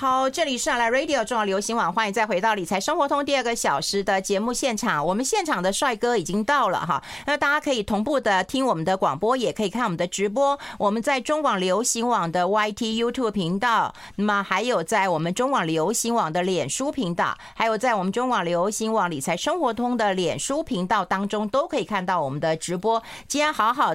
好，这里是来 Radio 中广流行网，欢迎再回到理财生活通第二个小时的节目现场。我们现场的帅哥已经到了哈，那大家可以同步的听我们的广播，也可以看我们的直播。我们在中广流行网的 YT YouTube 频道，那么还有在我们中广流行网的脸书频道，还有在我们中广流行网理财生活通的脸书频道当中，都可以看到我们的直播。今天好好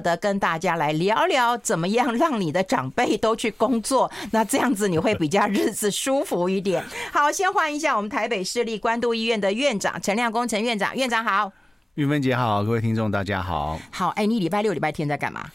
的跟大家来聊聊，怎么样让你的长辈都去工作，那这样子你会比较日子舒服一点。好，先欢迎一下我们台北市立关渡医院的院长陈亮功陈院长，院长好。玉芬姐好，各位听众大家好。好，哎，你礼拜六、礼拜天在干嘛？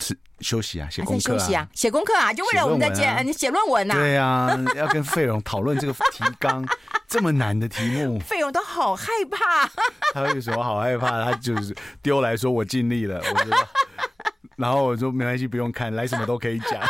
是休息啊，写功课啊。休息啊，写功课啊，就为了我们的节，你写论文呐？对啊，要跟费荣讨论这个提纲，这么难的题目。费荣都好害怕。他为什么好害怕？他就是丢来说我尽力了，我觉得，然后我说没关系，不用看，来什么都可以讲。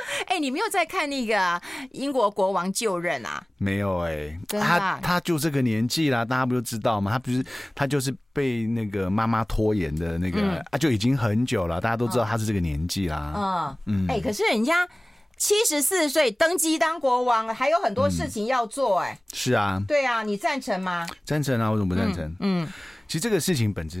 哎，你没有在看那个英国国王就任啊？没有哎、欸，他他就这个年纪啦，大家不就知道吗？他不是他就是被那个妈妈拖延的那个、嗯、啊，就已经很久了，大家都知道他是这个年纪啦。嗯嗯，哎、欸，可是人家七十四岁登基当国王，还有很多事情要做、欸，哎、嗯，是啊，对啊，你赞成吗？赞成啊，为什么不赞成？嗯，嗯其实这个事情本质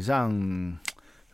上。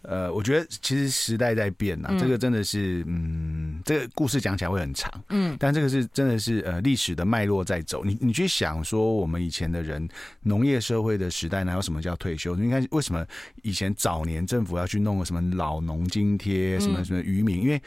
呃，我觉得其实时代在变呐，这个真的是，嗯，这个故事讲起来会很长，嗯，但这个是真的是呃历史的脉络在走。你你去想说，我们以前的人，农业社会的时代，哪有什么叫退休？你看为什么以前早年政府要去弄个什么老农津贴，什么什么渔民，因为。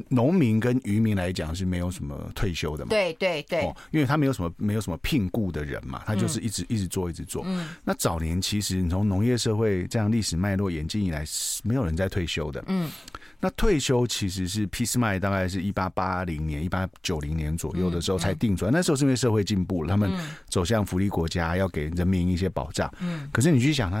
农民跟渔民来讲是没有什么退休的嘛？对对对，哦，因为他没有什么没有什么聘雇的人嘛，他就是一直一直做一直做。嗯，那早年其实你从农业社会这样历史脉络演进以来，没有人在退休的。嗯。那退休其实是俾斯麦大概是一八八零年、一八九零年左右的时候才定出来。那时候是因为社会进步了，他们走向福利国家，要给人民一些保障。嗯。可是你去想，他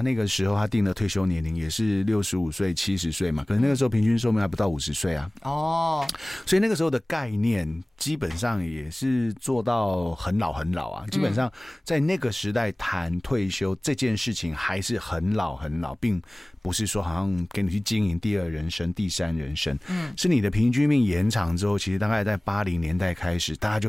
那个时候他定的退休年龄也是六十五岁、七十岁嘛？可是那个时候平均寿命还不到五十岁啊。哦。所以那个时候的概念基本上也是做到很老很老啊。基本上在那个时代谈退休这件事情还是很老很老，并。不是说好像给你去经营第二人生、第三人生，嗯，是你的平均命延长之后，其实大概在八零年代开始，大家就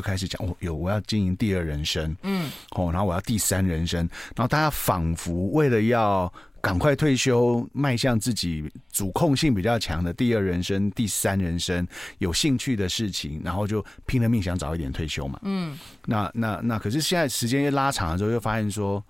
开始讲，哦，有我要经营第二人生，嗯，哦，然后我要第三人生，然后大家仿佛为了要赶快退休，迈向自己主控性比较强的第二人生、第三人生，有兴趣的事情，然后就拼了命想早一点退休嘛，嗯，那那那，可是现在时间一拉长了之后，又发现说。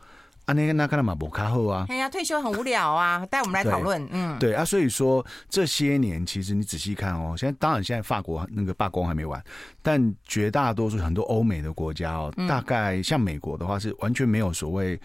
啊，那个那干嘛不卡后啊？哎呀，退休很无聊啊！带我们来讨论，嗯，对啊，所以说这些年其实你仔细看哦，现在当然现在法国那个罢工还没完，但绝大多数很多欧美的国家哦，大概像美国的话是完全没有所谓。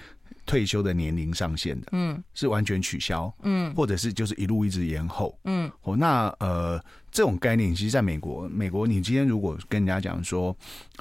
退休的年龄上限的，嗯，是完全取消，嗯，或者是就是一路一直延后，嗯，哦，那呃，这种概念其实在美国，美国你今天如果跟人家讲说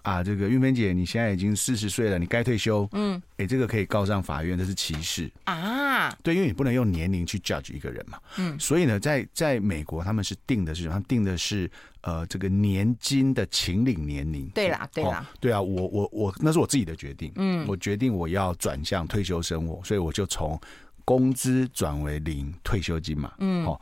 啊，这个韵芬姐你现在已经四十岁了，你该退休，嗯，哎，这个可以告上法院，这是歧视。啊，对，因为你不能用年龄去 judge 一个人嘛，嗯，所以呢，在在美国他们是定的是什么？他定的是。呃，这个年金的请领年龄，对啦，对啦，对啊，我我我，那是我自己的决定，嗯，我决定我要转向退休生活，所以我就从工资转为零退休金嘛，嗯，好，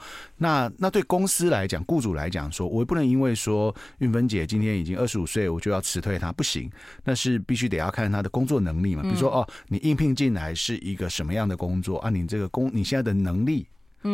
那那对公司来讲，雇主来讲，说我也不能因为说运芬姐今天已经二十五岁，我就要辞退她，不行，那是必须得要看她的工作能力嘛，比如说哦，你应聘进来是一个什么样的工作啊？你这个工你现在的能力。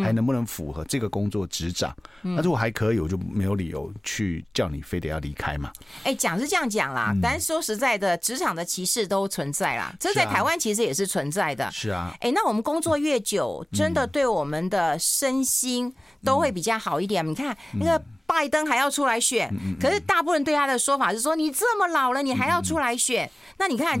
还能不能符合这个工作职掌？那如果还可以，我就没有理由去叫你非得要离开嘛。哎，讲是这样讲啦，但是说实在的，职场的歧视都存在啦。这在台湾其实也是存在的。是啊。哎，那我们工作越久，真的对我们的身心都会比较好一点。你看那个。拜登还要出来选，可是大部分人对他的说法是说：“你这么老了，你还要出来选？”那你看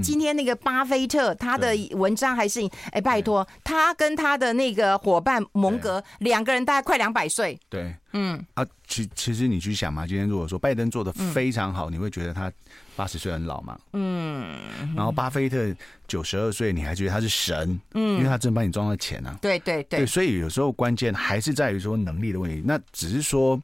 今天那个巴菲特他的文章还是哎，拜托他跟他的那个伙伴蒙格两个人大概快两百岁。对，嗯啊，其其实你去想嘛，今天如果说拜登做的非常好，你会觉得他八十岁很老吗？嗯，然后巴菲特九十二岁，你还觉得他是神？嗯，因为他真帮你装了钱啊。对对对，所以有时候关键还是在于说能力的问题。那只是说。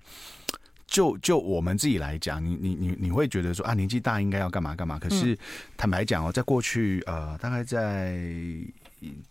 就就我们自己来讲，你你你你会觉得说啊，年纪大应该要干嘛干嘛？可是坦白讲哦，在过去呃，大概在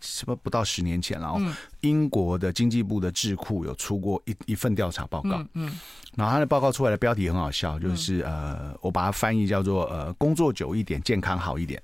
什么不到十年前，然后英国的经济部的智库有出过一一份调查报告，嗯，然后他的报告出来的标题很好笑，就是呃，我把它翻译叫做呃，工作久一点，健康好一点。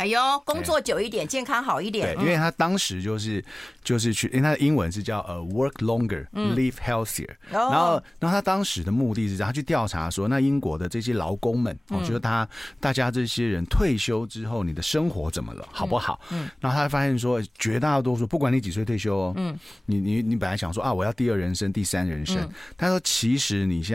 哎呦，工作久一点，健康好一点。对，因为他当时就是就是去，因为他的英文是叫呃 work longer, live healthier。然后，然后他当时的目的是，他去调查说，那英国的这些劳工们，我觉得他大家这些人退休之后，你的生活怎么了，好不好？嗯。然后他发现说，绝大多数，不管你几岁退休哦，嗯，你你你本来想说啊，我要第二人生、第三人生。他说，其实你现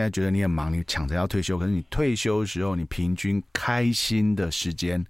在觉得你很忙，你抢着要退休，可是你退休的时候，你平均开心的时间。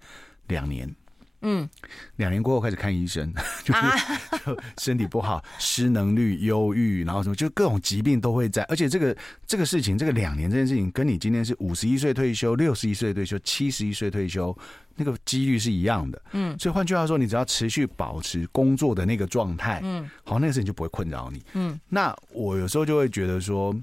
两年，嗯，两年过后开始看医生，就是 就身体不好，失能率、忧郁，然后什么，就各种疾病都会在。而且这个这个事情，这个两年这件事情，跟你今天是五十一岁退休、六十一岁退休、七十一岁退休，那个几率是一样的。嗯，所以换句话说，你只要持续保持工作的那个状态，嗯，好，那个事情就不会困扰你。嗯，那我有时候就会觉得说。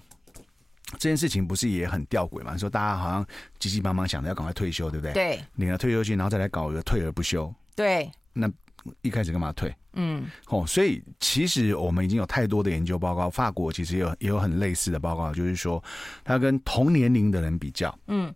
这件事情不是也很吊诡嘛？说大家好像急急忙忙想着要赶快退休，对不对？对，领了退休金，然后再来搞一个退而不休。对，那一开始干嘛退？嗯，哦，所以其实我们已经有太多的研究报告，法国其实也有也有很类似的报告，就是说他跟同年龄的人比较，嗯，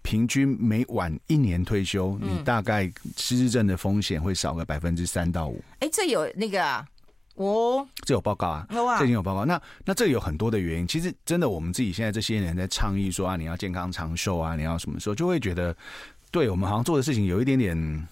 平均每晚一年退休，你大概失智症的风险会少个百分之三到五。哎，这有那个啊。哦，这有报告啊，这已经有报告。那那这有很多的原因。其实真的，我们自己现在这些人在倡议说啊，你要健康长寿啊，你要什么时候，就会觉得，对我们好像做的事情有一点点，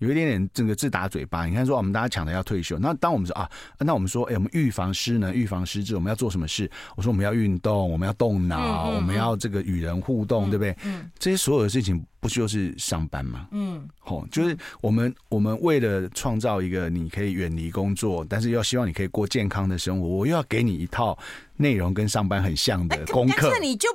有一点点这个自打嘴巴。你看，说我们大家抢着要退休，那当我们说啊，那我们说，哎，我们预防失能、预防失智，我们要做什么事？我说我们要运动，我们要动脑，我们要这个与人互动，对不对？嗯，这些所有的事情。不就是上班吗？嗯，好，就是我们我们为了创造一个你可以远离工作，但是又希望你可以过健康的生活，我又要给你一套内容跟上班很像的功课。但是你就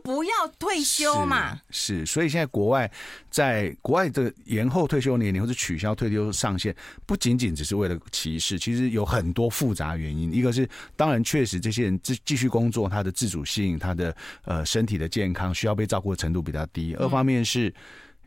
不要退休嘛？是，是，所以现在国外在国外的延后退休年龄或者取消退休上限，不仅仅只是为了歧视，其实有很多复杂原因。一个是当然确实这些人继继续工作，他的自主性、他的呃身体的健康需要被照顾的程度比较低。二方面是。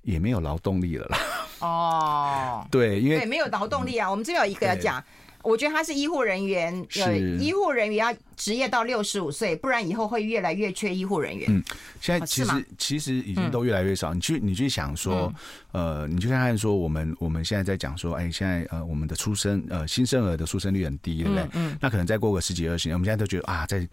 也没有劳动力了啦。哦，对，因为对没有劳动力啊。我们这边有一个要讲，我觉得他是医护人员，是医护人员要职业到六十五岁，不然以后会越来越缺医护人员。嗯，现在其实其实已经都越来越少。你去你去想说，呃，你去看看说，我们我们现在在讲说，哎，现在呃，我们的出生呃新生儿的出生率很低，对不对？嗯。那可能再过个十几二十年，我们现在都觉得啊，在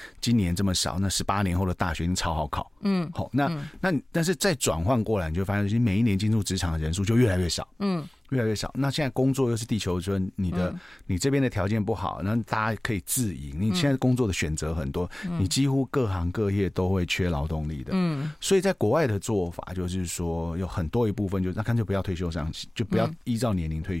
今年这么少，那十八年后的大学超好考。嗯。好，那那但是再转换过来，你就发现，其实每一年进入职场的人数就越来越少。嗯。越来越少。那现在工作又是地球村，你的、嗯、你这边的条件不好，那大家可以自营。你现在工作的选择很多，嗯、你几乎各行各业都会缺劳动力的。嗯，所以在国外的做法就是说，有很多一部分就是那干脆不要退休上，就不要依照年龄退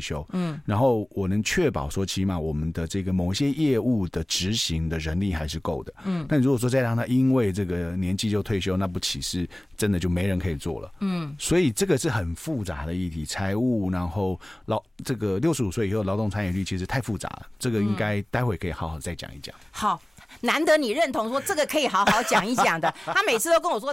休。嗯，然后我能确保说，起码我们的这个某些业务的执行的人力还是够的。嗯，但如果说再让他因为这个年纪就退休，那不岂是真的就没人可以做了？嗯，所以这个是很复杂的议题，财务然后。后劳这个六十五岁以后劳动参与率其实太复杂了，这个应该待会可以好好再讲一讲。好，难得你认同说这个可以好好讲一讲的，他每次都跟我说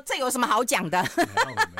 这有什么好讲的？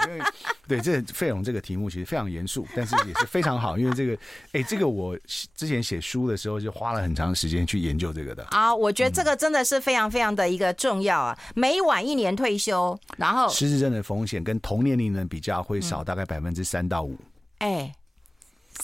因为对这费用这个题目其实非常严肃，但是也是非常好，因为这个 哎，这个我之前写书的时候就花了很长时间去研究这个的。啊，我觉得这个真的是非常非常的一个重要啊，每晚一年退休，然后失智症的风险跟同年龄人比较会少大概百分之三到五。哎。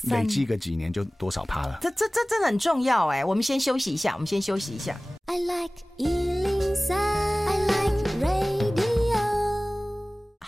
累积个几年就多少趴了？这这这真的很重要哎！我们先休息一下，我们先休息一下。I like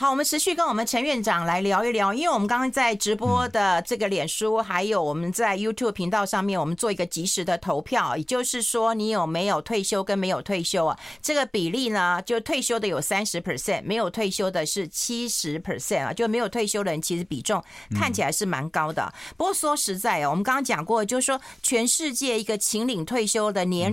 好，我们持续跟我们陈院长来聊一聊，因为我们刚刚在直播的这个脸书，还有我们在 YouTube 频道上面，我们做一个及时的投票，也就是说，你有没有退休跟没有退休啊？这个比例呢，就退休的有三十 percent，没有退休的是七十 percent 啊，就没有退休的人其实比重看起来是蛮高的。不过说实在哦，我们刚刚讲过，就是说全世界一个请领退休的年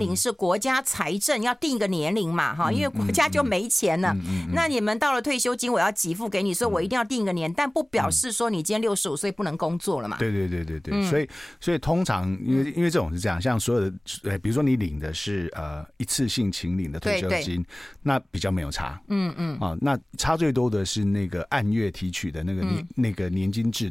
龄是国家财政要定一个年龄嘛，哈，因为国家就没钱了。那你们到了退休金，我要。给付给你，所以我一定要定一个年，但不表示说你今天六十五岁不能工作了嘛？对对对对对，所以所以通常因为因为这种是这样，像所有的，呃，比如说你领的是呃一次性请领的退休金，那比较没有差，嗯嗯。啊，那差最多的是那个按月提取的那个年那个年金制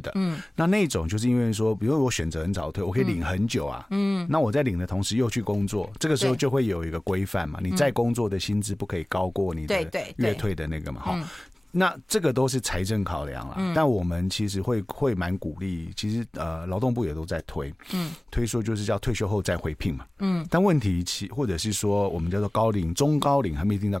的，嗯，那那种就是因为说，比如我选择很早退，我可以领很久啊，嗯，那我在领的同时又去工作，这个时候就会有一个规范嘛，你在工作的薪资不可以高过你的月退的那个嘛，哈。那这个都是财政考量了，嗯、但我们其实会会蛮鼓励，其实呃劳动部也都在推，嗯，推说就是叫退休后再回聘嘛，嗯，但问题其或者是说我们叫做高龄、中高龄还没一定到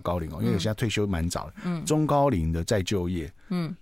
高龄哦，因为有些退休蛮早的，嗯，中高龄的再就业，嗯，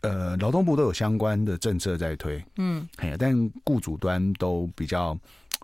呃劳动部都有相关的政策在推，嗯，哎呀，但雇主端都比较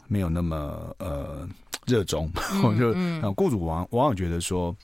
没有那么呃热衷，嗯、就雇主往往往觉得说。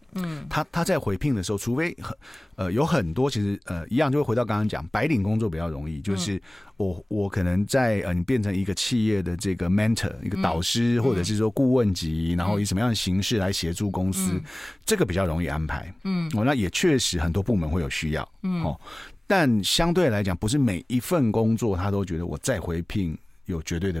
嗯，他他在回聘的时候，除非很呃有很多，其实呃一样就会回到刚刚讲，白领工作比较容易，就是我我可能在呃你变成一个企业的这个 mentor 一个导师，或者是说顾问级，然后以什么样的形式来协助公司，这个比较容易安排。嗯，哦，那也确实很多部门会有需要。嗯，哦，但相对来讲，不是每一份工作他都觉得我再回聘。有绝对的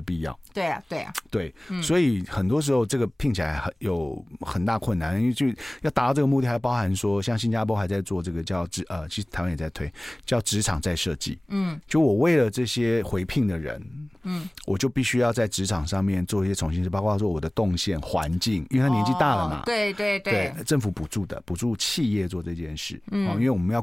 必要。对啊，对啊，对，所以很多时候这个聘起来很有很大困难，因为就要达到这个目的，还包含说，像新加坡还在做这个叫职呃，其实台湾也在推叫职场再设计。嗯，就我为了这些回聘的人，嗯，我就必须要在职场上面做一些重新，包括说我的动线环境，因为他年纪大了嘛。对对对，政府补助的补助企业做这件事，嗯，因为我们要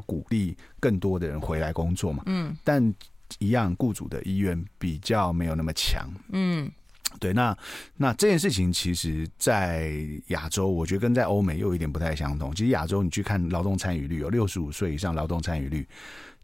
鼓励更多的人回来工作嘛。嗯，但。一样，雇主的意愿比较没有那么强。嗯，对，那那这件事情，其实，在亚洲，我觉得跟在欧美又有一点不太相同。其实亚洲，你去看劳动参与率，有六十五岁以上劳动参与率，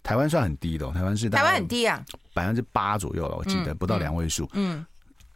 台湾算很低的，台湾是台湾很低啊，百分之八左右了，我记得不到两位数。嗯，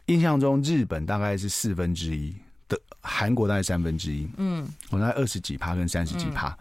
印象中日本大概是四分之一的，韩国大概三分之一。嗯，我大概二十几趴跟三十几趴，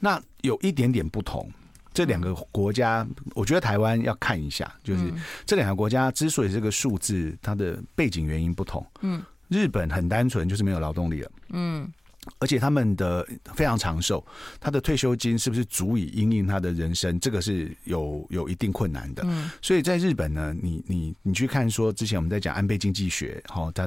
那有一点点不同。这两个国家，我觉得台湾要看一下，就是这两个国家之所以这个数字，它的背景原因不同。嗯，日本很单纯，就是没有劳动力了。嗯。而且他们的非常长寿，他的退休金是不是足以应应他的人生？这个是有有一定困难的。嗯，所以在日本呢，你你你去看说，之前我们在讲安倍经济学，哈，他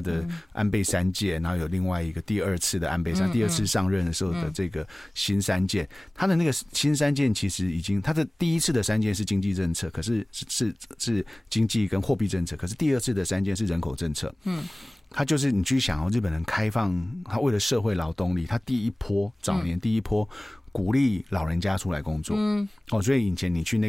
的安倍三届，然后有另外一个第二次的安倍上，第二次上任的时候的这个新三件，他的那个新三件其实已经，他的第一次的三件是经济政策，可是是是是经济跟货币政策，可是第二次的三件是人口政策。嗯。他就是你去想哦，日本人开放，他为了社会劳动力，他第一波早年第一波鼓励老人家出来工作，嗯，哦，所以以前你去那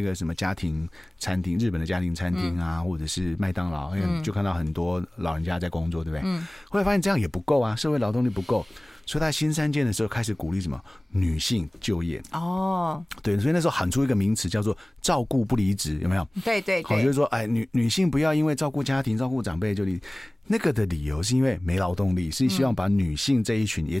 个什么家庭餐厅，日本的家庭餐厅啊，或者是麦当劳，就看到很多老人家在工作，对不对？嗯，后来发现这样也不够啊，社会劳动力不够，所以他新三件的时候开始鼓励什么女性就业哦，对，所以那时候喊出一个名词叫做照顾不离职，有没有？对对，好，就是说，哎，女女性不要因为照顾家庭、照顾长辈就离。那个的理由是因为没劳动力，是希望把女性这一群也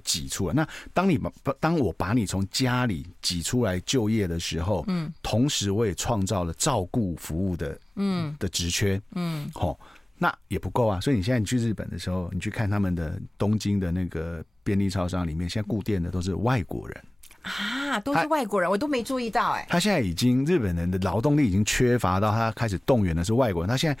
挤出来。嗯、那当你把当我把你从家里挤出来就业的时候，嗯，同时我也创造了照顾服务的，嗯，的职缺，嗯，好，那也不够啊。所以你现在你去日本的时候，你去看他们的东京的那个便利超商里面，现在固店的都是外国人。啊，都是外国人，我都没注意到哎、欸。他现在已经日本人的劳动力已经缺乏到他开始动员的是外国人。他现在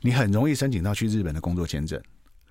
你很容易申请到去日本的工作签证。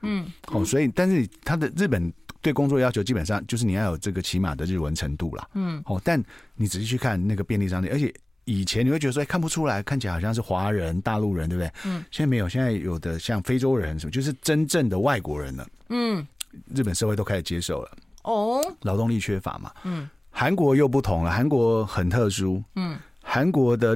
嗯，哦，所以但是他的日本对工作要求基本上就是你要有这个起码的日文程度啦。嗯，哦，但你仔细去看那个便利商店，而且以前你会觉得说，哎，看不出来，看起来好像是华人、大陆人，对不对？嗯，现在没有，现在有的像非洲人什么，就是真正的外国人了。嗯，日本社会都开始接受了。哦，劳动力缺乏嘛。嗯。韩国又不同了，韩国很特殊。嗯，韩国的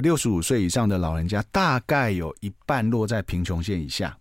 六十五岁以上的老人家大概有一半落在贫穷线以下。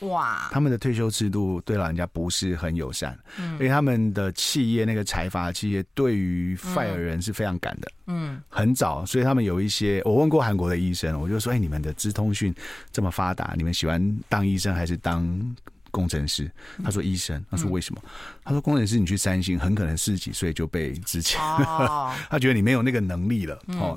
哇，他们的退休制度对老人家不是很友善。嗯，因为他们的企业那个财阀企业对于 fire 人是非常赶的。嗯，很早，所以他们有一些，我问过韩国的医生，我就说：哎，你们的资通讯这么发达，你们喜欢当医生还是当？工程师，他说医生，他说为什么？他说工程师你去三星，很可能四十几岁就被资遣，他觉得你没有那个能力了。哦，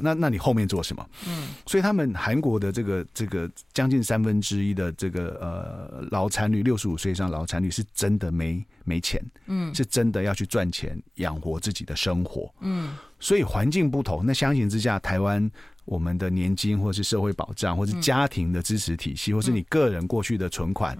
那那你后面做什么？嗯，所以他们韩国的这个这个将近三分之一的这个呃劳残率，六十五岁以上劳残率是真的没没钱，嗯，是真的要去赚钱养活自己的生活，嗯，所以环境不同，那相形之下，台湾。我们的年金，或是社会保障，或是家庭的支持体系，或是你个人过去的存款，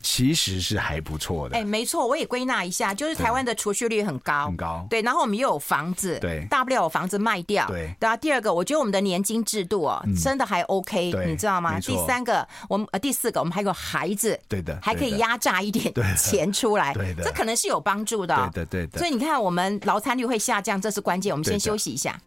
其实是还不错的。哎，没错，我也归纳一下，就是台湾的储蓄率很高，很高。对，然后我们又有房子，对，大不了有房子卖掉，对。然后第二个，我觉得我们的年金制度哦，真的还 OK，你知道吗？第三个，我们呃第四个，我们还有孩子，对的，还可以压榨一点钱出来，对的，这可能是有帮助的，对的，对的。所以你看，我们劳参率会下降，这是关键。我们先休息一下。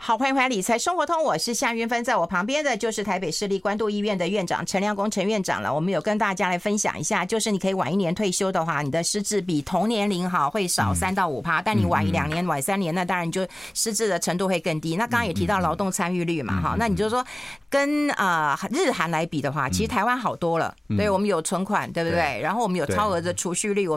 好，欢迎回来《理财生活通》，我是夏云芬，在我旁边的就是台北市立关渡医院的院长陈良公陈院长了。我们有跟大家来分享一下，就是你可以晚一年退休的话，你的失智比同年龄哈会少三到五趴，但你晚一两年、晚三年，那当然就失智的程度会更低。那刚刚也提到劳动参与率嘛，哈，那你就说跟啊日韩来比的话，其实台湾好多了。对，我们有存款，对不对？然后我们有超额的储蓄率，我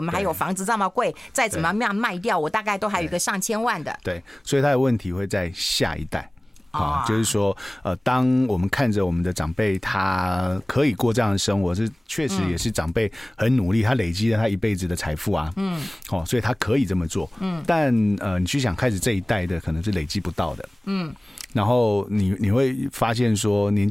们还有房子这么贵，再怎么样卖掉，我大概都还有一个上千万的。对，所以他的问题会在下一代。啊，就是说，呃，当我们看着我们的长辈，他可以过这样的生活，是确实也是长辈很努力，他累积了他一辈子的财富啊，嗯，哦，所以他可以这么做，嗯，但呃，你去想，开始这一代的可能是累积不到的，嗯，然后你你会发现说，年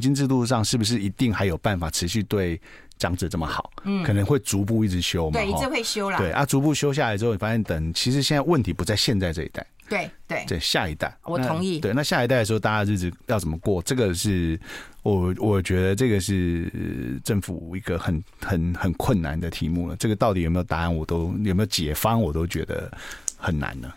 金制度上是不是一定还有办法持续对长者这么好？嗯，可能会逐步一直修嘛，对，一直会修了，对啊，逐步修下来之后，你发现等其实现在问题不在现在这一代。对对对，下一代，我同意。对，那下一代的时候，大家日子要怎么过？这个是我我觉得这个是政府一个很很很困难的题目了。这个到底有没有答案？我都有没有解方？我都觉得很难呢。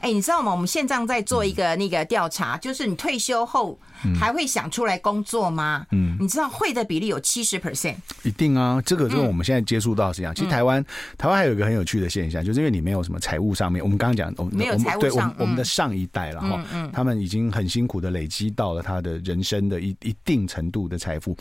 哎，你知道吗？我们现在在做一个那个调查，嗯、就是你退休后还会想出来工作吗？嗯，你知道会的比例有七十 percent，一定啊。这个就是我们现在接触到是这样。嗯、其实台湾台湾还有一个很有趣的现象，就是因为你没有什么财务上面，我们刚刚讲，我们没有财务上，对，我们我们的上一代了哈，嗯，他们已经很辛苦的累积到了他的人生的一一定程度的财富。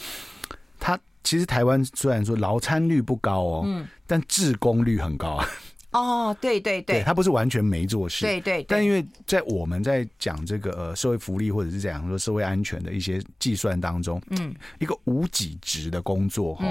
他其实台湾虽然说劳参率不高哦，嗯，但自工率很高啊。哦，对对对，他不是完全没做事，对对。但因为在我们在讲这个呃社会福利或者是讲说社会安全的一些计算当中，嗯，一个无给值的工作哈，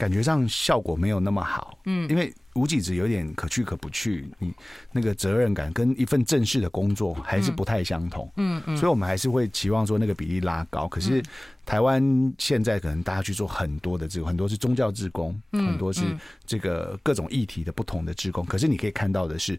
感觉上效果没有那么好，嗯，因为。无几职有点可去可不去，你那个责任感跟一份正式的工作还是不太相同，嗯嗯，所以我们还是会期望说那个比例拉高。可是台湾现在可能大家去做很多的这个，很多是宗教志工，很多是这个各种议题的不同的志工。可是你可以看到的是，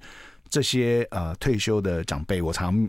这些呃退休的长辈，我常。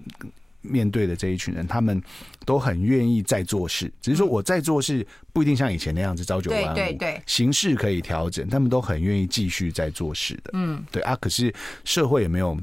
面对的这一群人，他们都很愿意再做事，只是说我在做事不一定像以前那样子朝九晚五，对对对，形式可以调整，他们都很愿意继续在做事的，嗯，对啊。可是社会也没有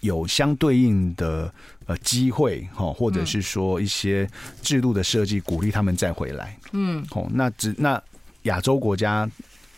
有相对应的呃机会哈，或者是说一些制度的设计，鼓励他们再回来，嗯，哦，那只那亚洲国家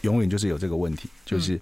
永远就是有这个问题，就是。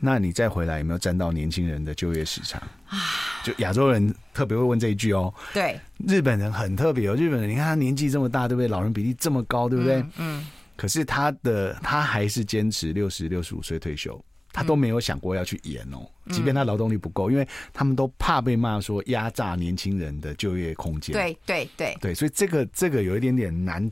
那你再回来有没有占到年轻人的就业市场啊？就亚洲人特别会问这一句哦。对，日本人很特别哦。日本人你看他年纪这么大，对不对？老人比例这么高，对不对？嗯。嗯，可是他的他还是坚持六十六十五岁退休，他都没有想过要去延哦。即便他劳动力不够，因为他们都怕被骂说压榨年轻人的就业空间。对对对对，所以这个这个有一点点难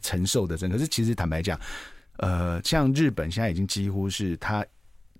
承受的，真的。可是其实坦白讲，呃，像日本现在已经几乎是他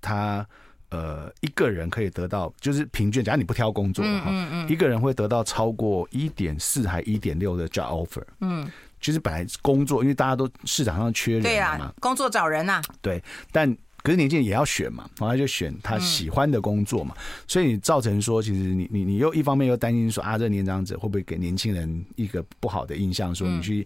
他。呃，一个人可以得到，就是平均，假如你不挑工作的话，嗯嗯嗯、一个人会得到超过一点四还一点六的 job offer。嗯，其实本来工作，因为大家都市场上缺人嘛，对啊，工作找人呐，对，但。可是年轻人也要选嘛，然后他就选他喜欢的工作嘛，嗯、所以你造成说，其实你你你又一方面又担心说啊，这年长者会不会给年轻人一个不好的印象，说你去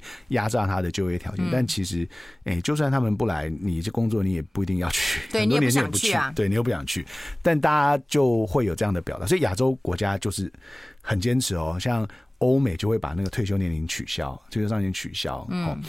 压榨他的就业条件？嗯、但其实，哎、欸，就算他们不来，你这工作你也不一定要去，很多年轻人也不去啊，对你又不想去，但大家就会有这样的表达，所以亚洲国家就是很坚持哦，像。欧美就会把那个退休年龄取消，退休上限取消。嗯，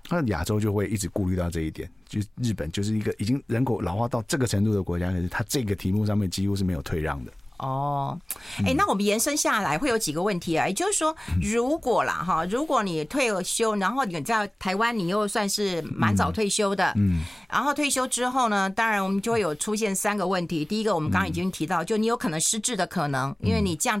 那亚洲就会一直顾虑到这一点。就日本就是一个已经人口老化到这个程度的国家，可是它这个题目上面几乎是没有退让的。哦，哎、欸，那我们延伸下来会有几个问题啊？也就是说，如果啦哈，如果你退了休，然后你在台湾，你又算是蛮早退休的，嗯，然后退休之后呢，当然我们就会有出现三个问题。第一个，我们刚刚已经提到，就你有可能失智的可能，因为你降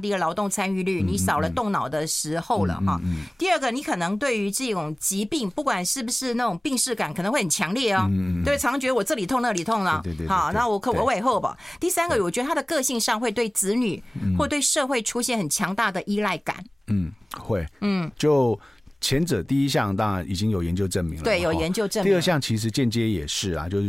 低了劳动参与率，你少了动脑的时候了哈。第二个，你可能对于这种疾病，不管是不是那种病逝感，可能会很强烈哦，对，常常觉得我这里痛那里痛了，好，那我可我尾后吧。第三个，我觉得他的个性上会对。子女或对社会出现很强大的依赖感，嗯，会，嗯，就前者第一项当然已经有研究证明了，对，有研究证明。第二项其实间接也是啊，就是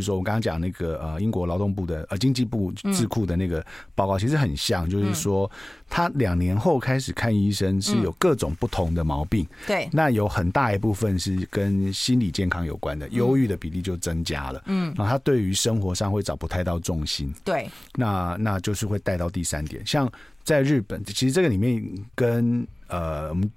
说我刚刚讲那个呃英国劳动部的呃经济部智库的那个报告，其实很像，就是说他两年后开始看医生是有各种不同的毛病，对，那有很大一部分是跟心理健康有关的，忧郁的比例就增加了，嗯，然后他对于生活上会找不太到重心，对，那那就是会带到第三点，像在日本，其实这个里面跟呃我们。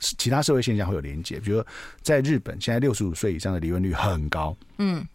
其他社会现象会有连结，比如说在日本，现在六十五岁以上的离婚率很高。嗯，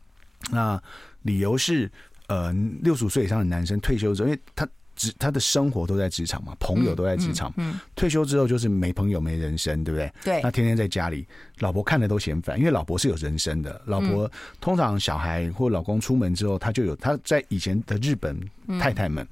那理由是，呃，六十五岁以上的男生退休之后，因为他职他的生活都在职场嘛，朋友都在职场，嗯，退休之后就是没朋友没人生，对不对？对，他天天在家里，老婆看了都嫌烦，因为老婆是有人生的，老婆通常小孩或老公出门之后，他就有他在以前的日本太太们。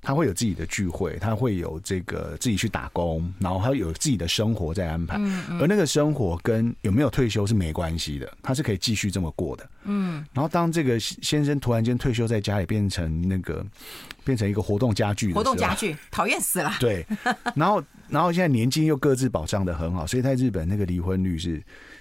他会有自己的聚会，他会有这个自己去打工，然后他有自己的生活在安排。而那个生活跟有没有退休是没关系的，他是可以继续这么过的。嗯。然后当这个先生突然间退休，在家里变成那个变成一个活动家具，活动家具讨厌死了。对。然后，然后现在年金又各自保障的很好，所以在日本那个离婚率是。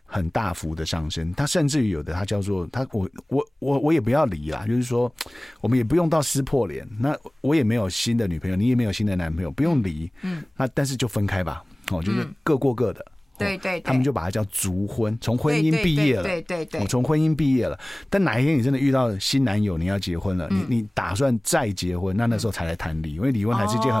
很大幅的上升，他甚至于有的他叫做他我我我我也不要离啦，就是说我们也不用到撕破脸，那我也没有新的女朋友，你也没有新的男朋友，不用离，嗯，那但是就分开吧，哦，就是各过各的。对对，他们就把它叫卒婚，从婚姻毕业了。对对对，我从婚姻毕业了。但哪一天你真的遇到新男友，你要结婚了，你你打算再结婚，那那时候才来谈离，因为离婚还是一件很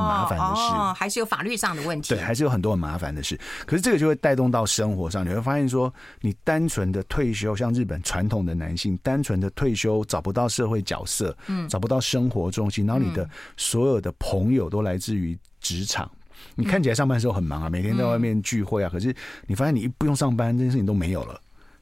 麻烦的事，哦，还是有法律上的问题。对，还是有很多很麻烦的事。可是这个就会带动到生活上，你会发现说，你单纯的退休，像日本传统的男性，单纯的退休找不到社会角色，嗯，找不到生活重心，然后你的所有的朋友都来自于职场。你看起来上班的时候很忙啊，每天在外面聚会啊，可是你发现你一不用上班，这件事情都没有了，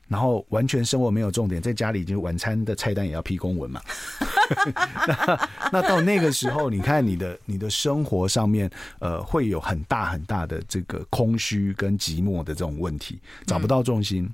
然后完全生活没有重点，在家里就晚餐的菜单也要批公文嘛。那那到那个时候，你看你的你的生活上面，呃，会有很大很大的这个空虚跟寂寞的这种问题，找不到重心，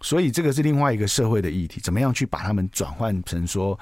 所以这个是另外一个社会的议题，怎么样去把他们转换成说。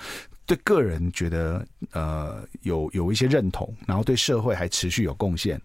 对个人觉得呃有有一些认同，然后对社会还持续有贡献，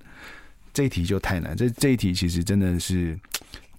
这一题就太难。这这一题其实真的是，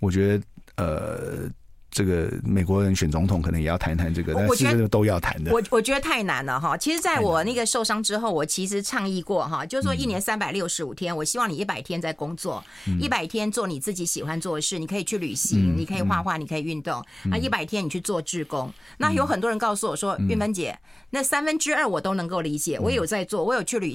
我觉得呃。这个美国人选总统可能也要谈谈这个，但是这个都要谈的。我我觉得太难了哈。其实，在我那个受伤之后，我其实倡议过哈，就是说一年三百六十五天，我希望你一百天在工作，一百天做你自己喜欢做的事。你可以去旅行，你可以画画，你可以运动。那一百天你去做志工。那有很多人告诉我说，玉芬姐，那三分之二我都能够理解。我也有在做，我有去旅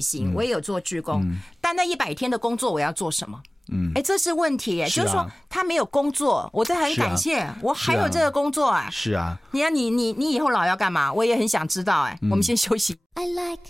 行，我也有做志工。但那一百天的工作，我要做什么？嗯，哎，这是问题，哎，就是说他没有工作，我这很感谢，我还有这个工作，啊，是啊，你看你你你以后老要干嘛？我也很想知道，哎，我们先休息。I like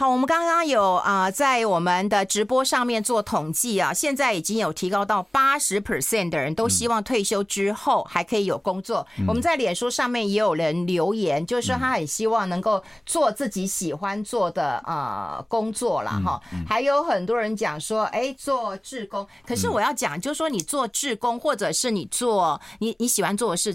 好，我们刚刚有啊、呃，在我们的直播上面做统计啊，现在已经有提高到八十 percent 的人都希望退休之后还可以有工作。嗯、我们在脸书上面也有人留言，就是说他很希望能够做自己喜欢做的呃工作了哈。还有很多人讲说，哎，做志工。可是我要讲，就是说你做志工，或者是你做你你喜欢做的事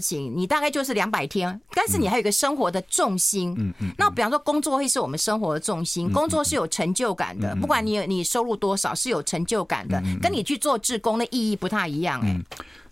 情，你大概就是两百天，但是你还有一个生活的重心。嗯嗯。那比方说，工作会是我们生活的重心。工作是有成就感的，不管你你收入多少，是有成就感的，跟你去做志工的意义不太一样。哎，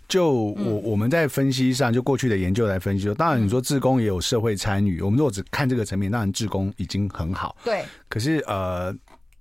就我我们在分析上，就过去的研究来分析说，当然你说志工也有社会参与，我们如果只看这个层面，当然志工已经很好。对。可是呃，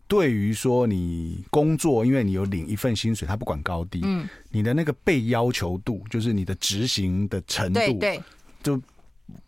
对于说你工作，因为你有领一份薪水，他不管高低，嗯，你的那个被要求度，就是你的执行的程度，对，就。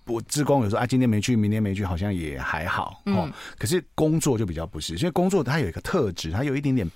我志工有时候啊，今天没去，明天没去，好像也还好哦。可是工作就比较不是，所以工作它有一个特质，它有一点点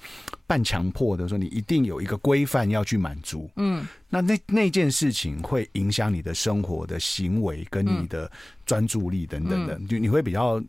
半强迫的，说你一定有一个规范要去满足。嗯，那那那件事情会影响你的生活的行为跟你的专注力等等的，就你会比较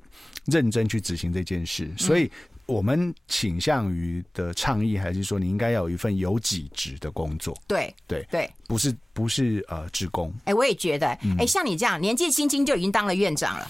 认真去执行这件事。所以我们倾向于的倡议还是说，你应该要有一份有给职的工作。对对对，不是不是呃，职工。哎，我也觉得，哎，像你这样年纪。轻轻就已经当了院长了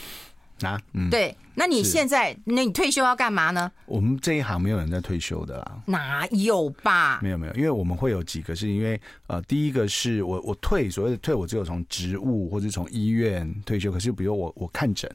啊！嗯，对，那你现在，那你退休要干嘛呢？我们这一行没有人在退休的啦，哪有吧？没有没有，因为我们会有几个是因为呃，第一个是我我退所谓的退，我只有从职务或者从医院退休，可是比如我我看诊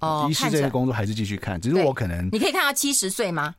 哦，医师这个工作还是继续看，只是我可能你可以看到七十岁吗？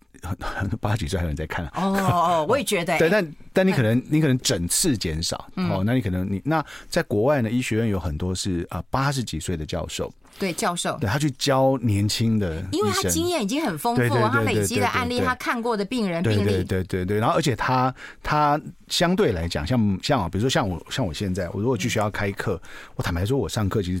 八十几岁还有人在看哦哦，我也觉得、欸、对，但但你可能你可能整次减少、嗯、哦，那你可能你那在国外呢，医学院有很多是啊八十几岁的教授。对教授，对他去教年轻的，因为他经验已经很丰富，他累积的案例，他看过的病人病例，对对对对。然后，而且他他相对来讲，像像比如说像我像我现在，我如果去学校开课，我坦白说，我上课其实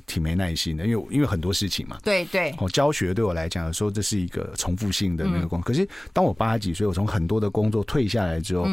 挺没耐心的，因为因为很多事情嘛。对对。我，教学对我来讲，有时候这是一个重复性的那个工。可是当我八十几岁，我从很多的工作退下来之后。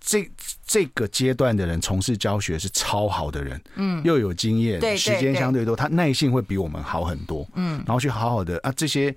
这这个阶段的人从事教学是超好的人，嗯，又有经验，对，时间相对多，他耐性会比我们好很多，嗯，然后去好好的啊，这些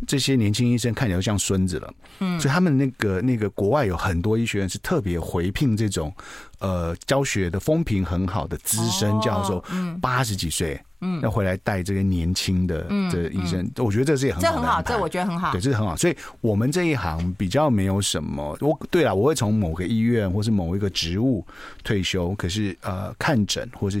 这些年轻医生看起来都像孙子了，嗯，所以他们那个那个国外有很多医学院是特别回聘这种呃教学的风评很好的资深教授，嗯，八十几岁。嗯，要回来带这个年轻的这医生，嗯嗯、我觉得这是也很好，这很好，这我觉得很好，对，这是很好。所以我们这一行比较没有什么，我对了，我会从某个医院或是某一个职务退休，可是呃，看诊或是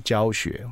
教学。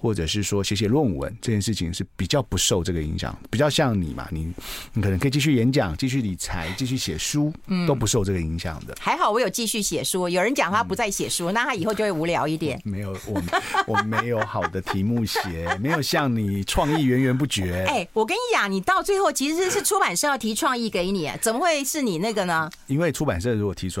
或者是说写写论文这件事情是比较不受这个影响，比较像你嘛，你你可能可以继续演讲、继续理财、继续写书，嗯，都不受这个影响的。还好我有继续写书，有人讲他不再写书，嗯、那他以后就会无聊一点。没有我，我没有好的题目写，没有像你创意源源不绝。哎、欸，我跟你讲，你到最后其实是出版社要提创意给你，怎么会是你那个呢？因为出版社如果提出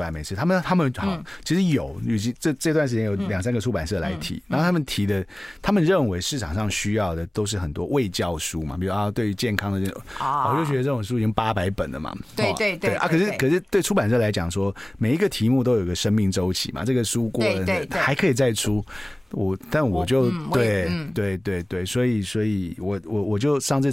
来没事，他们他们好，其实有，尤其这这段时间有两三个出版社来提，然后他们提的，他们。认为市场上需要的都是很多未教书嘛，比如啊，对于健康的这种，我就觉得这种书已经八百本了嘛。对对对啊，可是可是对出版社来讲说，每一个题目都有个生命周期嘛，这个书过了还可以再出。我但我就对对对对，所以所以我我我就上次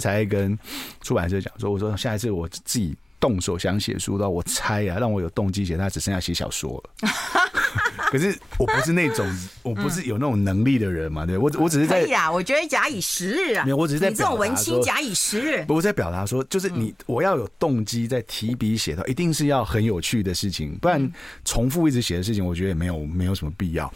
才跟出版社讲说，我说下一次我自己动手想写书的，我猜啊，让我有动机写，他只剩下写小说了。可是我不是那种，我不是有那种能力的人嘛？对，我我只是在。呀，我觉得假以时日啊。没有，我只是在。你这种文青假以时日。不，我在表达说，就是你，我要有动机在提笔写到，一定是要很有趣的事情，不然重复一直写的事情，我觉得也没有没有什么必要。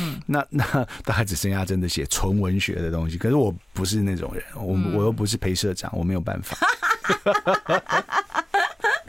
嗯，那 那大概只剩下真的写纯文学的东西。可是我不是那种人，我我又不是陪社长，我没有办法。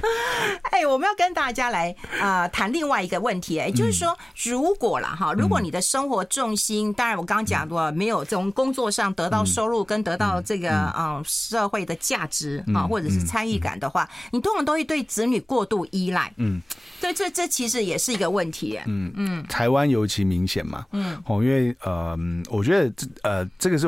哎，我们要跟大家来啊谈另外一个问题，哎，就是说，如果了哈，如果你的生活重心，当然我刚刚讲过，没有从工作上得到收入跟得到这个嗯社会的价值啊，或者是参与感的话，你通常都会对子女过度依赖。嗯，对，这这其实也是一个问题。嗯嗯，台湾尤其明显嘛。嗯，哦，因为呃，我觉得这呃，这个是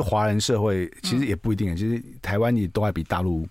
华人社会，其实也不一定，其实台湾也都还比大陆。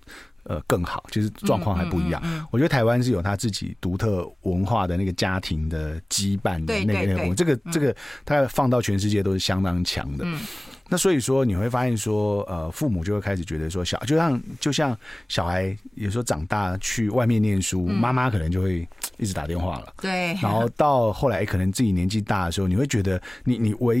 呃，更好，就是状况还不一样。嗯嗯嗯、我觉得台湾是有他自己独特文化的那个家庭的羁绊的那个那个，这个这个，他放到全世界都是相当强的。嗯、那所以说，你会发现说，呃，父母就会开始觉得说，小就像就像小孩有时候长大去外面念书，妈妈、嗯、可能就会一直打电话了。对。然后到后来，可能自己年纪大的时候，你会觉得你你唯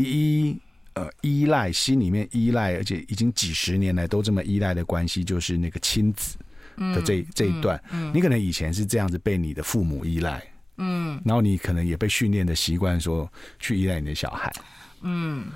一。呃，依赖心里面依赖，而且已经几十年来都这么依赖的关系，就是那个亲子的这这一段。嗯，你可能以前是这样子被你的父母依赖，嗯，然后你可能也被训练的习惯说去依赖你的小孩，嗯，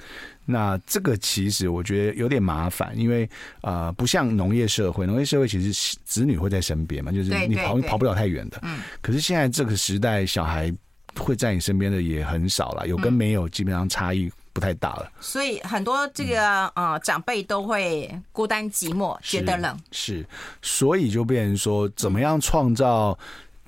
那这个其实我觉得有点麻烦，因为呃，不像农业社会，农业社会其实子女会在身边嘛，就是你跑跑不了太远的，嗯，可是现在这个时代，小孩会在你身边的也很少了，有跟没有基本上差异。不太大了，所以很多这个呃长辈都会孤单寂寞，觉得冷。是，所以就变成说，怎么样创造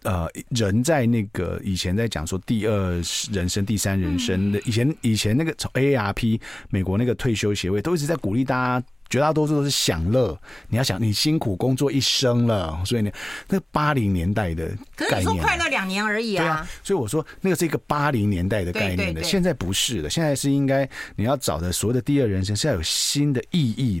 呃，人在那个以前在讲说第二人生、第三人生的，以前以前那个从 AARP 美国那个退休协会都一直在鼓励大家，绝大多数都是享乐。你要想，你辛苦工作一生了，所以呢，那八零年代的概念，可是说快乐两年而已啊。对啊，所以我说那个是一个八零年代的概念的，现在不是的，现在是应该你要找的所谓的第二人生是要有新的意义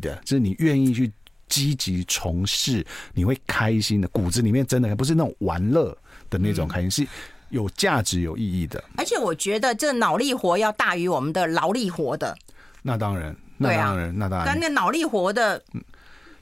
的，就是你愿意去。积极从事，你会开心的，骨子里面真的不是那种玩乐的那种开心，是有价值、有意义的。而且我觉得这脑力活要大于我们的劳力活的。那当然，那当然，那当然。但那脑力活的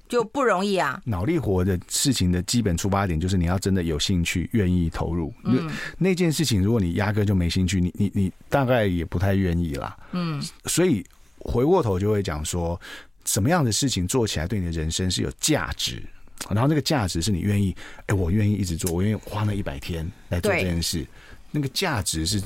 就不容易啊。脑力活的事情的基本出发点就是你要真的有兴趣、愿意投入。嗯，那件事情如果你压根就没兴趣，你你你大概也不太愿意啦。嗯，所以回过头就会讲说。什么样的事情做起来对你的人生是有价值？然后那个价值是你愿意，哎，我愿意一直做，我愿意花那一百天来做这件事。那个价值是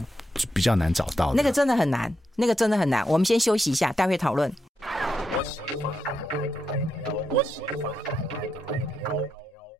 比较难找到的，那个真的很难，那个真的很难。我们先休息一下，待会讨论。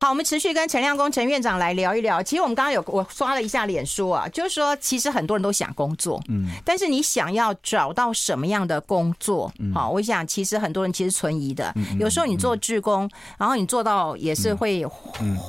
好，我们持续跟陈亮公陈院长来聊一聊。其实我们刚刚有我刷了一下脸书啊，就是说其实很多人都想工作，嗯，但是你想要找到什么样的工作？好，我想其实很多人其实存疑的。有时候你做志工，然后你做到也是会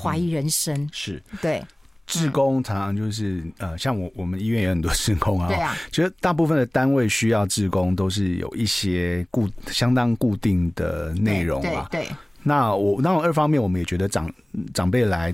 怀疑人生。是对，志工常常就是呃，像我我们医院有很多志工啊，对啊，其实大部分的单位需要志工都是有一些固相当固定的内容吧，对。那我那我二方面，我们也觉得长长辈来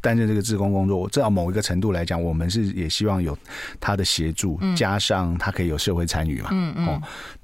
担任这个志工工作，至少某一个程度来讲，我们是也希望有他的协助，加上他可以有社会参与嘛，嗯嗯。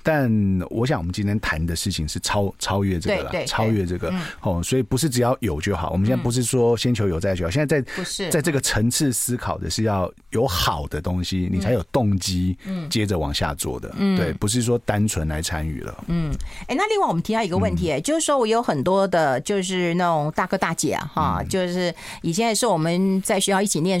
但我想，我们今天谈的事情是超超越这个了，超越这个哦，所以不是只要有就好。我们现在不是说先求有再求，现在在不是在这个层次思考的是要有好的东西，你才有动机，接着往下做的。对，不是说单纯来参与了。嗯，哎，那另外我们提到一个问题，哎，就是说我有很多的，就是那种大哥大姐啊，哈，就是以前也是我们在学校一起念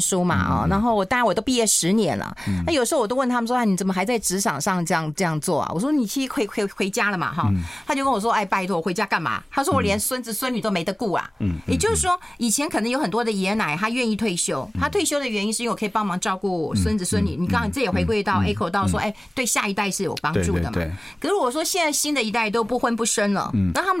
书嘛，啊，然后我当然我都毕业十年了，那有时候我都问他们说，哎，你怎么还在职场上这样这样做啊？我说。你其实回回回家了嘛？哈，他就跟我说：“哎，拜托，我回家干嘛？”他说：“我连孙子孙女都没得顾啊。”嗯，也就是说，以前可能有很多的爷爷奶奶他愿意退休，他退休的原因是因为我可以帮忙照顾孙子孙女。你刚刚这也回归到 echo 到说，哎，对下一代是有帮助的嘛？可是我说现在新的一代都不婚不生了，嗯那他们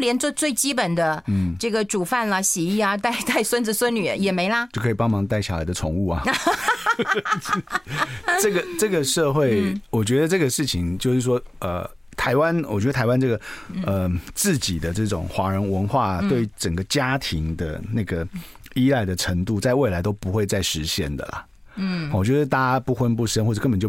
连这最基本的这个煮饭啦、洗衣啊、带带孙子孙女也没啦，就可以帮忙带小孩的宠物啊。这个这个社会，我觉得这个事情就是说，呃。台湾，我觉得台湾这个呃自己的这种华人文化对整个家庭的那个依赖的程度，在未来都不会再实现的啦。嗯，我觉得大家不婚不生，或者根本就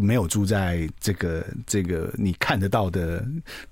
没有住在这个这个你看得到的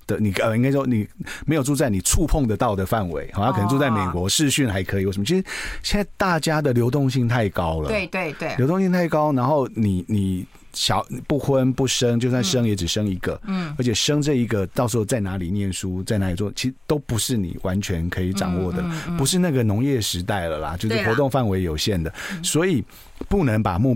的，你呃应该说你没有住在你触碰得到的范围，好像可能住在美国视讯还可以，为什么？其实现在大家的流动性太高了，对对对，流动性太高，然后你你。小不婚不生，就算生也只生一个，嗯，而且生这一个到时候在哪里念书，在哪里做，其实都不是你完全可以掌握的，不是那个农业时代了啦，就是活动范围有限的，所以不能把目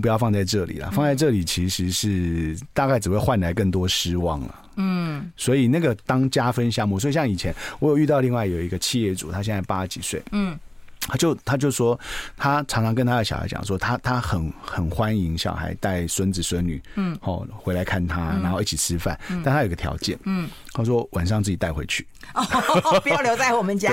标放在这里了，放在这里其实是大概只会换来更多失望了，嗯，所以那个当加分项目，所以像以前我有遇到另外有一个企业主，他现在八十几岁，嗯。他就他就说，他常常跟他的小孩讲说，他他很很欢迎小孩带孙子孙女，嗯，哦回来看他，然后一起吃饭，但他有个条件，嗯，他说晚上自己带回去，哦，不要留在我们家。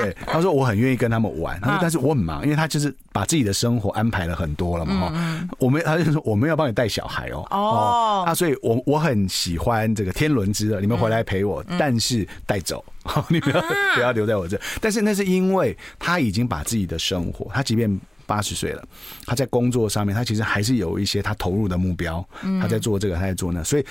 对，他说我很愿意跟他们玩，他说但是我很忙，因为他就是把自己的生活安排了很多了嘛，哈，我们他就说我们要帮你带小孩哦，哦，啊，所以我我很喜欢这个天伦之乐，你们回来陪我，但是带走。你不要不要留在我这，但是那是因为他已经把自己的生活，他即便八十岁了，他在工作上面，他其实还是有一些他投入的目标，他在做这个，他在做那，所以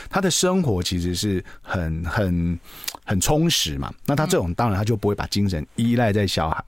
他的生活其实是很很很充实嘛。那他这种当然他就不会把精神依赖在小孩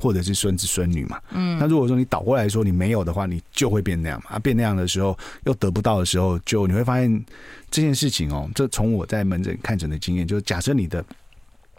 或者是孙子孙女嘛。嗯，那如果说你倒过来说你没有的话，你就会变那样嘛。啊，变那样的时候又得不到的时候，就你会发现这件事情哦，这从我在门诊看诊的经验，就是假设你的。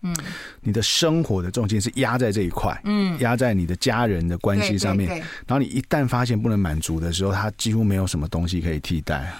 嗯，你的生活的重心是压在这一块，嗯，压在你的家人的关系上面。然后你一旦发现不能满足的时候，他几乎没有什么东西可以替代，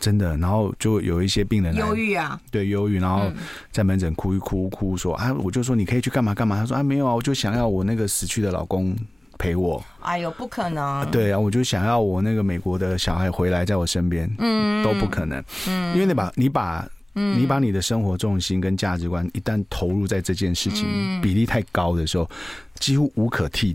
真的。然后就有一些病人忧郁啊，对，忧郁，然后在门诊哭一哭，哭说啊，我就说你可以去干嘛干嘛。他说啊，没有啊，我就想要我那个死去的老公陪我。哎呦，不可能！对啊，我就想要我那个美国的小孩回来在我身边，嗯，都不可能，嗯，因为你把你把你把你的生活重心跟价值观一旦投入在这件事情比例太高的时候，几乎无可替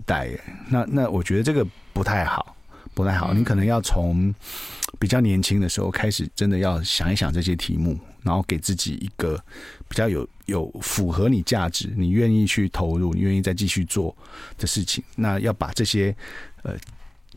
代。那那我觉得这个不太好，不太好。你可能要从比较年轻的时候开始，真的要想一想这些题目，然后给自己一个比较有有符合你价值、你愿意去投入、你愿意再继续做的事情。那要把这些呃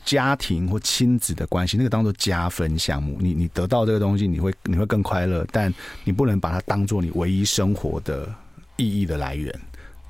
家庭或亲子的关系，那个当做加分项目。你你得到这个东西，你会你会更快乐，但你不能把它当做你唯一生活的意义的来源，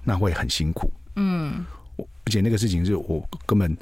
那会很辛苦。嗯，而且那个事情是我根本。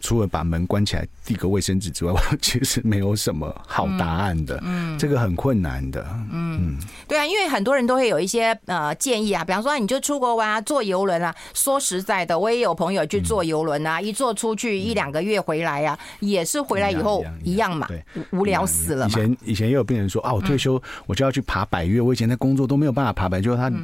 除了把门关起来递个卫生纸之外，我其实没有什么好答案的。嗯，这个很困难的。嗯，对啊，因为很多人都会有一些呃建议啊，比方说你就出国玩啊，坐游轮啊。说实在的，我也有朋友去坐游轮啊，一坐出去一两个月回来呀，也是回来以后一样嘛，对，无聊死了。以前以前也有病人说啊，我退休我就要去爬百岳，我以前在工作都没有办法爬百岳，结果他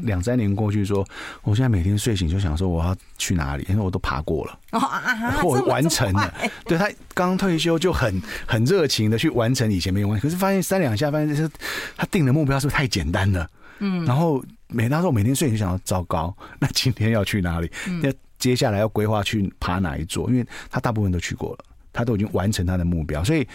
两三年过去说，我现在每天睡醒就想说我要去哪里，因为我都爬过了，我完成。对，他刚退休就很很热情的去完成以前没有完成，可是发现三两下发现就是他定的目标是不是太简单了？嗯，然后每当说我每天睡醒就想到糟糕，那今天要去哪里？那接下来要规划去爬哪一座？因为他大部分都去过了，他都已经完成他的目标，所以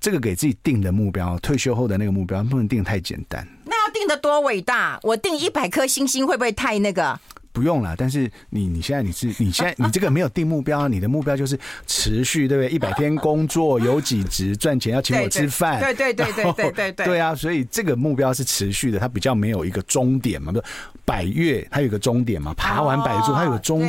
这个给自己定的目标，退休后的那个目标不能定太简单。那要定的多伟大？我定一百颗星星会不会太那个？不用了，但是你你现在你是你现在你这个没有定目标，你的目标就是持续，对不对？一百天工作有几职赚钱要请我吃饭，对对对对对对对，对啊，所以这个目标是持续的，它比较没有一个终点嘛，不是百岳它有一个终点嘛，爬完百座它有个终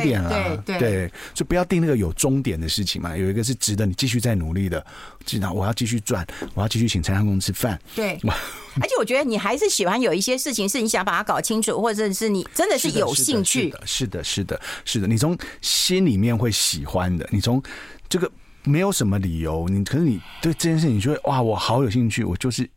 点啊，对对，就不要定那个有终点的事情嘛，有一个是值得你继续再努力的，知道我要继续赚，我要继续请陈相公吃饭，对。而且我觉得你还是喜欢有一些事情是你想把它搞清楚，或者是你真的是有兴趣。是的，是的，是的，你从心里面会喜欢的。你从这个没有什么理由，你可是你对这件事情，你就会哇，我好有兴趣，我就是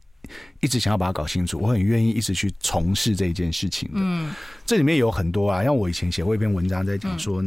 一直想要把它搞清楚，我很愿意一直去从事这一件事情的。嗯，这里面有很多啊，像我以前写过一篇文章在讲说，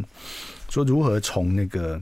说如何从那个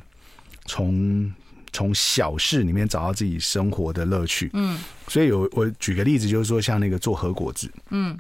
从。从小事里面找到自己生活的乐趣，嗯，所以有我举个例子，就是说像那个做和果子，嗯，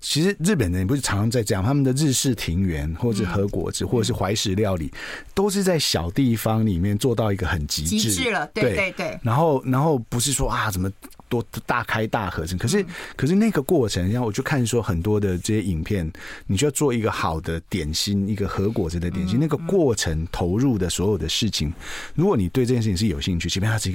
其实日本人不是常常在讲他们的日式庭园，或者和果子，或者是怀石料理，都是在小地方里面做到一个很极致，极致了，对。对对。然后，然后不是说啊，怎么？多大开大合成，可是可是那个过程，然后我就看说很多的这些影片，你就要做一个好的点心，一个和果子的点心，那个过程投入的所有的事情，如果你对这件事情是有兴趣，即便它是一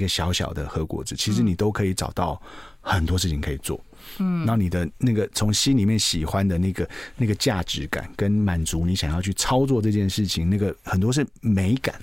个小小的和果子，其实你都可以找到很多事情可以做。嗯，然后你的那个从心里面喜欢的那个那个价值感跟满足，你想要去操作这件事情，那个很多是美感。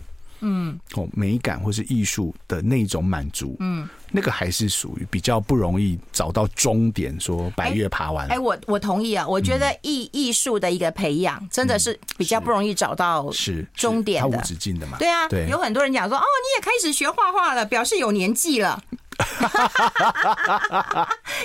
嗯，哦，美感或是艺术的那种满足，嗯，那个还是属于比较不容易找到终点，说白月爬完。哎，我我同意啊，我觉得艺艺术的一个培养真的是比较不容易找到是终点的，它无止境的嘛。对啊，对，有很多人讲说，哦，你也开始学画画了，表示有年纪了。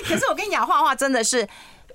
可是我跟你讲，画画真的是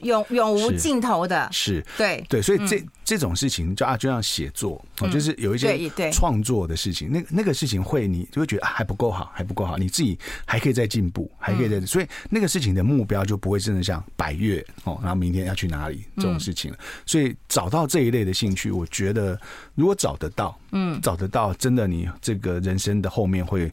永永无尽头的，是，对对，所以这。这种事情就啊，就像写作哦，就是有一些创作的事情，那那个事情会你就会觉得还不够好，还不够好，你自己还可以再进步，还可以再，所以那个事情的目标就不会真的像百月哦，然后明天要去哪里这种事情了。所以找到这一类的兴趣，我觉得如果找得到，嗯，找得到，真的你这个人生的后面会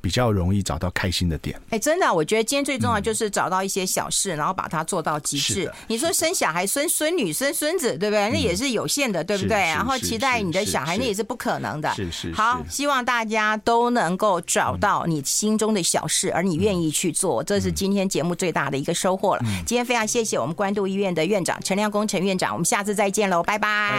比较容易找到开心的点。哎，真的，我觉得今天最重要就是找到一些小事，然后把它做到极致。你说生小孩、生孙女、生孙子，对不对？那也是有。见的对不对？然后期待你的小孩，那也是不可能的。是是。好，希望大家都能够找到你心中的小事，而你愿意去做，这是今天节目最大的一个收获了。今天非常谢谢我们关渡医院的院长陈亮恭陈院长，我们下次再见喽，拜拜。拜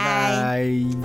拜。